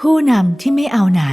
ผู้นำที่ไม่เอาไหน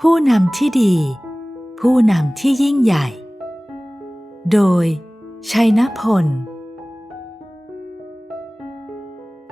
ผู้นำที่ดี ผู้นำที่ยิ่งใหญ่ โดย ชัยนพล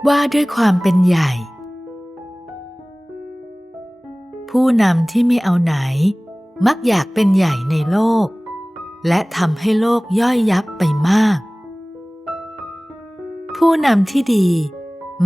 ว่าด้วยความเป็นใหญ่ ผู้นำที่ไม่เอาไหน มักอยากเป็นใหญ่ในโลก และทำให้โลกย่อยยับไปมาก ผู้นำที่ดี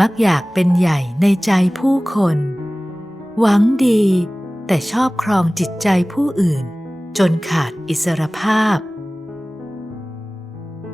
มักอยากเป็นใหญ่ในใจผู้คน หวังดี แต่ชอบครองจิตใจผู้อื่น จนขาดอิสรภาพ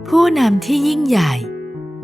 ผู้นำที่ยิ่งใหญ่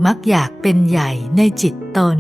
มักอยากเป็นใหญ่ในจิตตน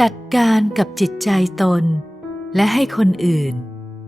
จัดการกับจิตใจตน และให้คนอื่น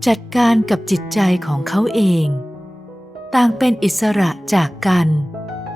จัดการกับจิตใจของเขาเอง ต่างเป็นอิสระจากกัน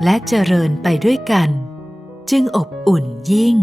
และเจริญไปด้วยกัน จึงอบอุ่นยิ่ง